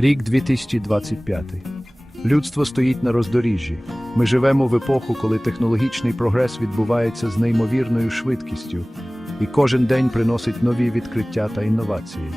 Рік 2025. Людство стоїть на роздоріжжі. Ми живемо в епоху, коли технологічний прогрес відбувається з неймовірною швидкістю, і кожен день приносить нові відкриття та інновації.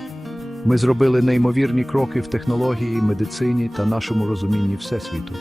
Ми зробили неймовірні кроки в технології, медицині та нашому розумінні Всесвіту.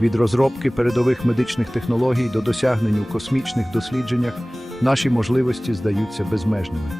Від розробки передових медичних технологій до досягнень у космічних дослідженнях наші можливості здаються безмежними.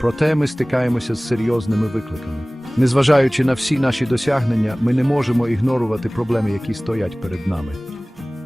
Проте ми стикаємося з серйозними викликами. Незважаючи на всі наші досягнення, ми не можемо ігнорувати проблеми, які стоять перед нами.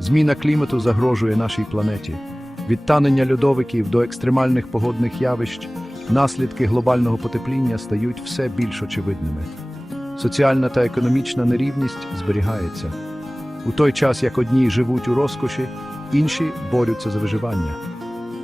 Зміна клімату загрожує нашій планеті. Від танення льодовиків до екстремальних погодних явищ наслідки глобального потепління стають все більш очевидними. Соціальна та економічна нерівність зберігається. У той час, як одні живуть у розкоші, інші борються за виживання.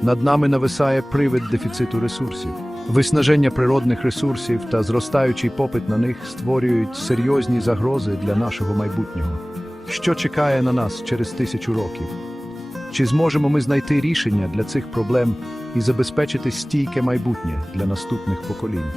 Над нами нависає привид дефіциту ресурсів. Виснаження природних ресурсів та зростаючий попит на них створюють серйозні загрози для нашого майбутнього. Що чекає на нас через тисячу років? Чи зможемо ми знайти рішення для цих проблем і забезпечити стійке майбутнє для наступних поколінь?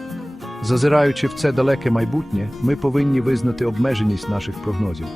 Зазираючи в це далеке майбутнє, ми повинні визнати обмеженість наших прогнозів.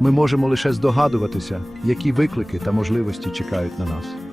Ми можемо лише здогадуватися, які виклики та можливості чекають на нас.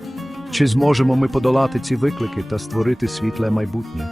Чи зможемо ми подолати ці виклики та створити світле майбутнє?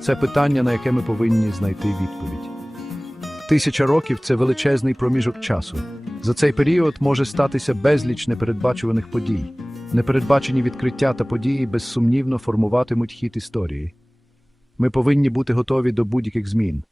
Це питання, на яке ми повинні знайти відповідь. Тисяча років це величезний проміжок часу. За цей період може статися безліч непередбачуваних подій. Непередбачені відкриття та події безсумнівно формуватимуть хід історії. Ми повинні бути готові до будь-яких змін.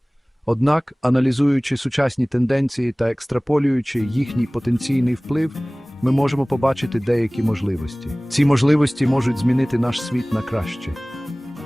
Однак, аналізуючи сучасні тенденції та екстраполюючи їхній потенційний вплив, ми можемо побачити деякі можливості. Ці можливості можуть змінити наш світ на краще.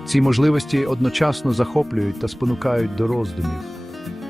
Ці можливості одночасно захоплюють та спонукають до роздумів.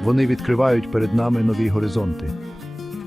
Вони відкривають перед нами нові горизонти.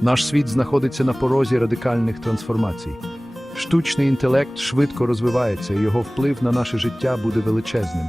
Наш світ знаходиться на порозі радикальних трансформацій. Штучний інтелект швидко розвивається, і його вплив на наше життя буде величезним.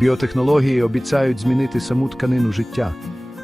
Біотехнології обіцяють змінити саму тканину життя.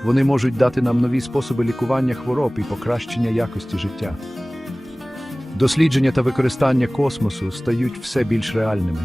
Вони можуть дати нам нові способи лікування хвороб і покращення якості життя. Дослідження та використання космосу стають все більш реальними.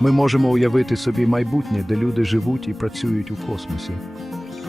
Ми можемо уявити собі майбутнє, де люди живуть і працюють у космосі.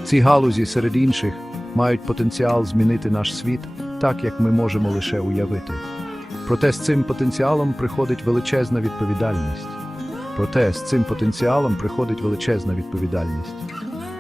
Ці галузі, серед інших, мають потенціал змінити наш світ так, як ми можемо лише уявити. Проте з цим потенціалом приходить величезна відповідальність. Проте з цим потенціалом приходить величезна відповідальність.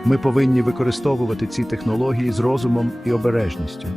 Ми повинні використовувати ці технології з розумом і обережністю.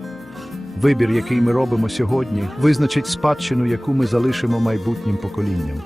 Вибір, який ми робимо сьогодні, визначить спадщину, яку ми залишимо майбутнім поколінням.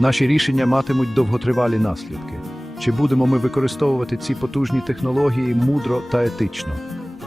Наші рішення матимуть довготривалі наслідки. Чи будемо ми використовувати ці потужні технології мудро та етично?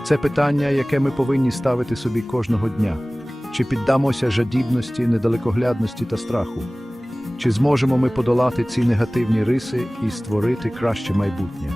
Це питання, яке ми повинні ставити собі кожного дня. Чи піддамося жадібності, недалекоглядності та страху? Чи зможемо ми подолати ці негативні риси і створити краще майбутнє?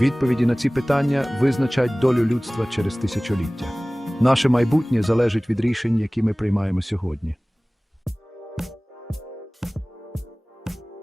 Відповіді на ці питання визначать долю людства через тисячоліття. Наше майбутнє залежить від рішень, які ми приймаємо сьогодні.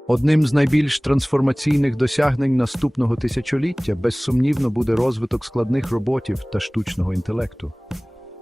Одним з найбільш трансформаційних досягнень наступного тисячоліття безсумнівно буде розвиток складних роботів та штучного інтелекту.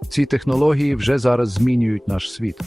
Ці технології вже зараз змінюють наш світ,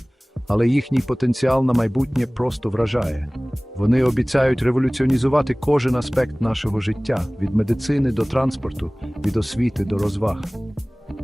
але їхній потенціал на майбутнє просто вражає. Вони обіцяють революціонізувати кожен аспект нашого життя від медицини до транспорту, від освіти до розваг.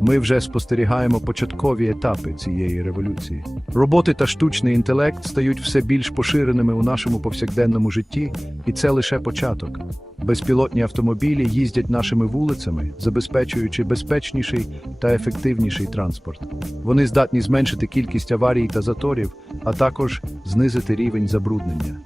Ми вже спостерігаємо початкові етапи цієї революції. Роботи та штучний інтелект стають все більш поширеними у нашому повсякденному житті, і це лише початок. Безпілотні автомобілі їздять нашими вулицями, забезпечуючи безпечніший та ефективніший транспорт. Вони здатні зменшити кількість аварій та заторів, а також знизити рівень забруднення.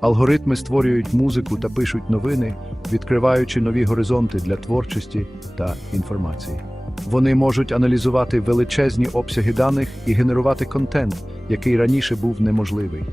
Алгоритми створюють музику та пишуть новини, відкриваючи нові горизонти для творчості та інформації. Вони можуть аналізувати величезні обсяги даних і генерувати контент, який раніше був неможливий.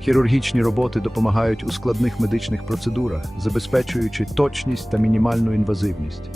Хірургічні роботи допомагають у складних медичних процедурах, забезпечуючи точність та мінімальну інвазивність.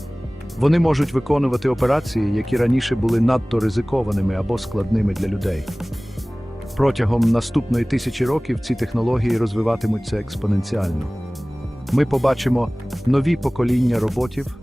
Вони можуть виконувати операції, які раніше були надто ризикованими або складними для людей. Протягом наступної тисячі років ці технології розвиватимуться експоненціально. Ми побачимо нові покоління роботів,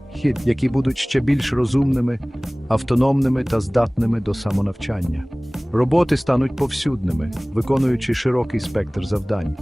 які будуть ще більш розумними, автономними та здатними до самонавчання. Роботи стануть повсюдними, виконуючи широкий спектр завдань.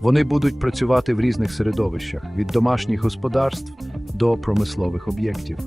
Вони будуть працювати в різних середовищах від домашніх господарств до промислових об'єктів.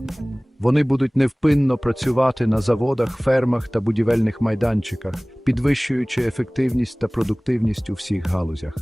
Вони будуть невпинно працювати на заводах, фермах та будівельних майданчиках, підвищуючи ефективність та продуктивність у всіх галузях.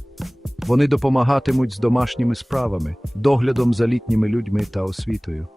Вони допомагатимуть з домашніми справами, доглядом за літніми людьми та освітою.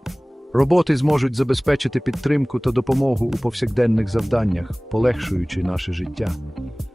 Роботи зможуть забезпечити підтримку та допомогу у повсякденних завданнях, полегшуючи наше життя.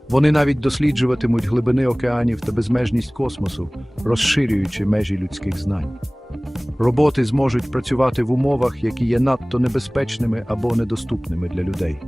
Вони навіть досліджуватимуть глибини океанів та безмежність космосу, розширюючи межі людських знань. Роботи зможуть працювати в умовах, які є надто небезпечними або недоступними для людей.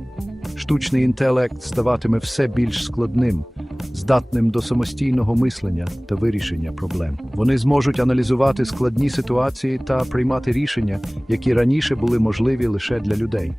Штучний інтелект ставатиме все більш складним, здатним до самостійного мислення та вирішення проблем. Вони зможуть аналізувати складні ситуації та приймати рішення, які раніше були можливі лише для людей.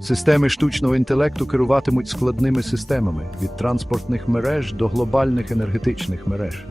Системи штучного інтелекту керуватимуть складними системами від транспортних мереж до глобальних енергетичних мереж.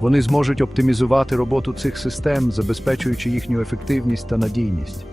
Вони зможуть оптимізувати роботу цих систем, забезпечуючи їхню ефективність та надійність.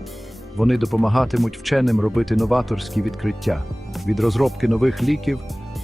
Вони допомагатимуть вченим робити новаторські відкриття від розробки нових ліків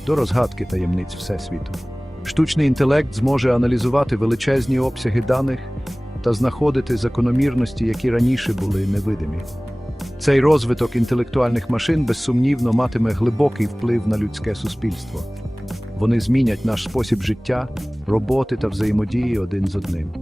до розгадки таємниць Всесвіту. Штучний інтелект зможе аналізувати величезні обсяги даних та знаходити закономірності, які раніше були невидимі. Цей розвиток інтелектуальних машин безсумнівно матиме глибокий вплив на людське суспільство. Вони змінять наш спосіб життя, роботи та взаємодії один з одним.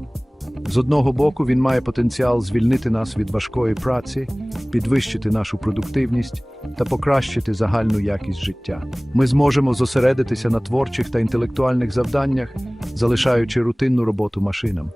З одного боку, він має потенціал звільнити нас від важкої праці, підвищити нашу продуктивність та покращити загальну якість життя. Ми зможемо зосередитися на творчих та інтелектуальних завданнях, залишаючи рутинну роботу машинам.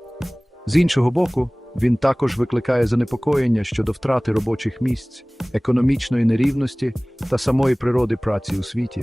З іншого боку, він також викликає занепокоєння щодо втрати робочих місць, економічної нерівності та самої природи праці у світі,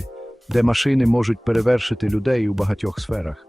де машини можуть перевершити людей у багатьох сферах.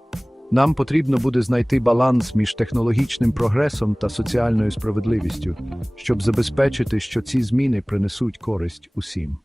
Нам потрібно буде знайти баланс між технологічним прогресом та соціальною справедливістю, щоб забезпечити, що ці зміни принесуть користь усім.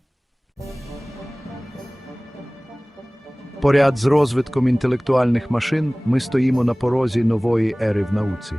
Поряд з розвитком інтелектуальних машин ми стоїмо на порозі нової ери в науці.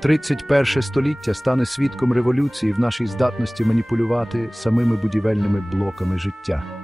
31 століття стане свідком революції в нашій здатності маніпулювати самими будівельними блоками життя.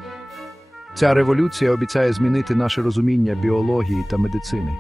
Ця революція обіцяє змінити наше розуміння біології та медицини.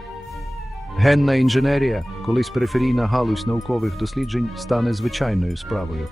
Генна інженерія, колись периферійна галузь наукових досліджень, стане звичайною справою.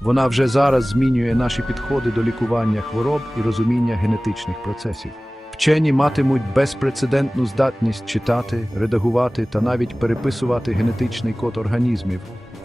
Вона вже зараз змінює наші підходи до лікування хвороб і розуміння генетичних процесів. Вчені матимуть безпрецедентну здатність читати, редагувати та навіть переписувати генетичний код організмів,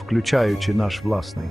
включаючи наш власний.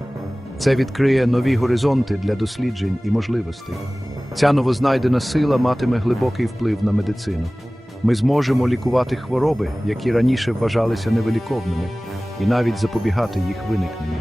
Це відкриє нові горизонти для досліджень і можливостей. Ця новознайдена сила матиме глибокий вплив на медицину. Ми зможемо лікувати хвороби, які раніше вважалися невиліковними, і навіть запобігати їх виникненню.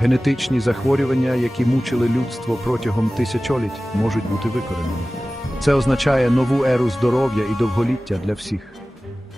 Генетичні захворювання, які мучили людство протягом тисячоліть, можуть бути викоренені. Це означає нову еру здоров'я і довголіття для всіх.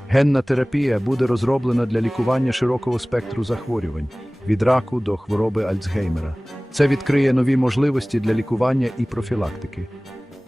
Генна терапія буде розроблена для лікування широкого спектру захворювань від раку до хвороби Альцгеймера. Це відкриє нові можливості для лікування і профілактики.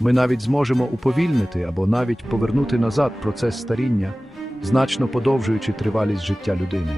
Ми навіть зможемо уповільнити або навіть повернути назад процес старіння, значно подовжуючи тривалість життя людини.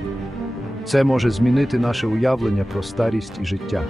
Це може змінити наше уявлення про старість і життя.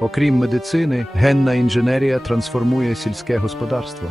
Окрім медицини, генна інженерія трансформує сільське господарство.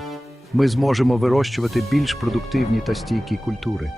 Ми зможемо вирощувати більш продуктивні та стійкі культури.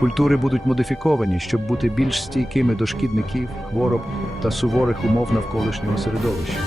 Культури будуть модифіковані, щоб бути більш стійкими до шкідників, хвороб та суворих умов навколишнього середовища.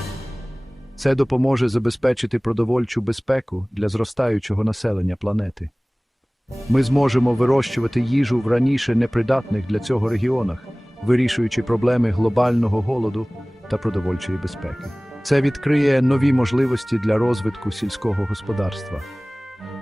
Це допоможе забезпечити продовольчу безпеку для зростаючого населення планети. Ми зможемо вирощувати їжу в раніше непридатних для цього регіонах, вирішуючи проблеми глобального голоду та продовольчої безпеки. Це відкриє нові можливості для розвитку сільського господарства.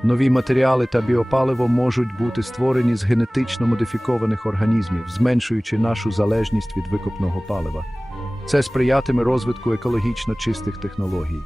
Нові матеріали та біопаливо можуть бути створені з генетично модифікованих організмів, зменшуючи нашу залежність від викопного палива. Це сприятиме розвитку екологічно чистих технологій.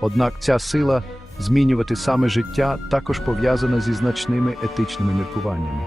Однак ця сила змінювати саме життя також пов'язана зі значними етичними міркуваннями.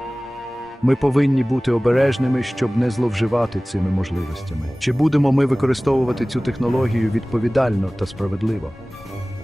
Ми повинні бути обережними, щоб не зловживати цими можливостями. Чи будемо ми використовувати цю технологію відповідально та справедливо?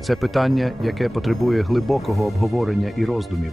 Це питання, яке потребує глибокого обговорення і роздумів.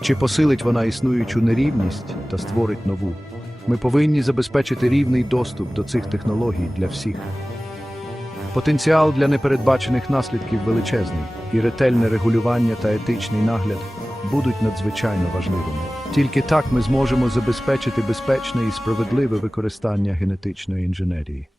Чи посилить вона існуючу нерівність та створить нову? Ми повинні забезпечити рівний доступ до цих технологій для всіх. Потенціал для непередбачених наслідків величезний, і ретельне регулювання та етичний нагляд будуть надзвичайно важливими. Тільки так ми зможемо забезпечити безпечне і справедливе використання генетичної інженерії.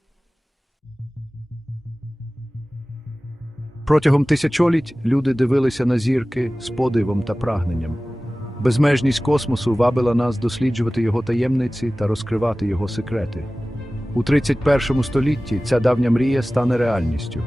Протягом тисячоліть люди дивилися на зірки з подивом та прагненням. Безмежність космосу вабила нас досліджувати його таємниці та розкривати його секрети. У 31 столітті ця давня мрія стане реальністю.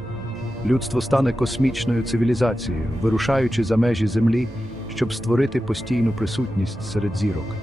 Людство стане космічною цивілізацією, вирушаючи за межі Землі, щоб створити постійну присутність серед зірок.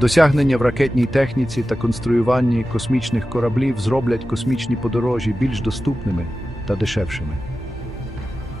Досягнення в ракетній техніці та конструюванні космічних кораблів зроблять космічні подорожі більш доступними та дешевшими.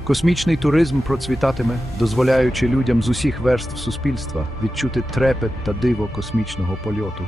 Космічний туризм процвітатиме, дозволяючи людям з усіх верств суспільства відчути трепет та диво космічного польоту.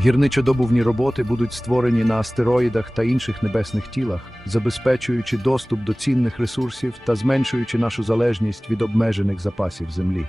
Гірничодобувні роботи будуть створені на астероїдах та інших небесних тілах, забезпечуючи доступ до цінних ресурсів та зменшуючи нашу залежність від обмежених запасів Землі.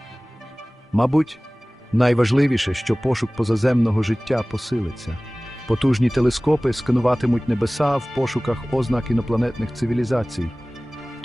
Мабуть, найважливіше, що пошук позаземного життя посилиться. Потужні телескопи скануватимуть небеса в пошуках ознак інопланетних цивілізацій,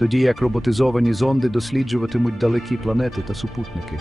тоді як роботизовані зонди досліджуватимуть далекі планети та супутники.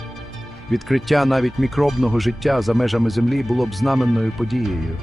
Відкриття навіть мікробного життя за межами Землі було б знаменною подією,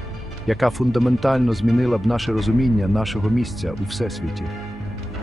яка фундаментально змінила б наше розуміння нашого місця у всесвіті.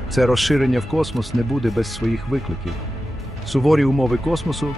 Це розширення в космос не буде без своїх викликів. Суворі умови космосу,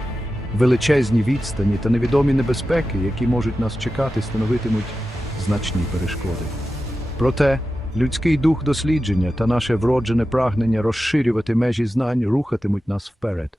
величезні відстані та невідомі небезпеки, які можуть нас чекати, становитимуть значні перешкоди. Проте людський дух дослідження та наше вроджене прагнення розширювати межі знань рухатимуть нас вперед.